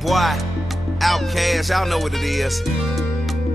boy, Outcast, y'all know what it is.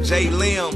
Jay Lim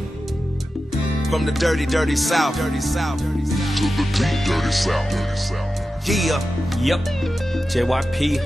from the dirty, dirty South. Dirty South. to the deep dirty south. Dirty south. Yeah. Yep, JYP,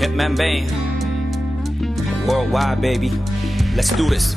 Hitman Bang, worldwide baby. Let's do this.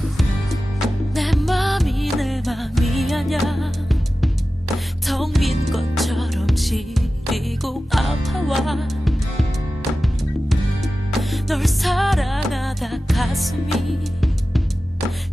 내 맘이 내 맘이 아냐 텅 빈 것처럼 시리고 아파와 가슴이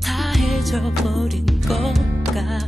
다 해져버린 것 같아.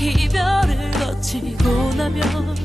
이별을 거치고 나면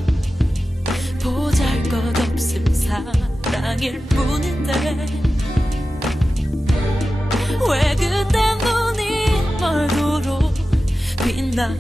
보잘것없음 사랑일 뿐인데 왜 그때 눈이 멀도록 빛나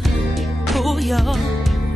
보였는지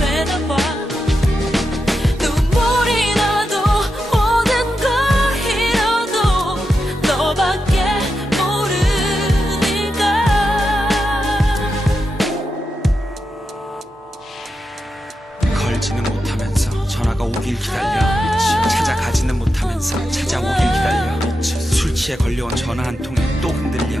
12시에 걸려온 전화 한 통에 또 흔들려.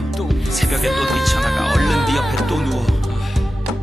새벽에 또 뛰쳐나가 얼른 네 옆에 또 누워.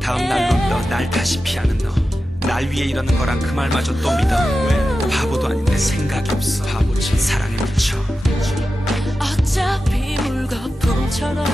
다음날 룸떠 날 다시 피하는 너 날 위해 이러는 거랑 그 말마저 또 믿어. 왜? 바보도 아닌데 생각이 없어. 바보지. 사랑에 미쳐. 어차피 물거품처럼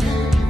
보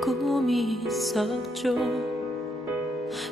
꿈이 있었죠.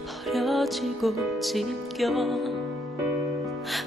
버려지고 찢겨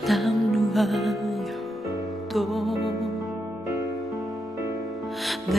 남루하여도 내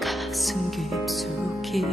가슴 깊숙이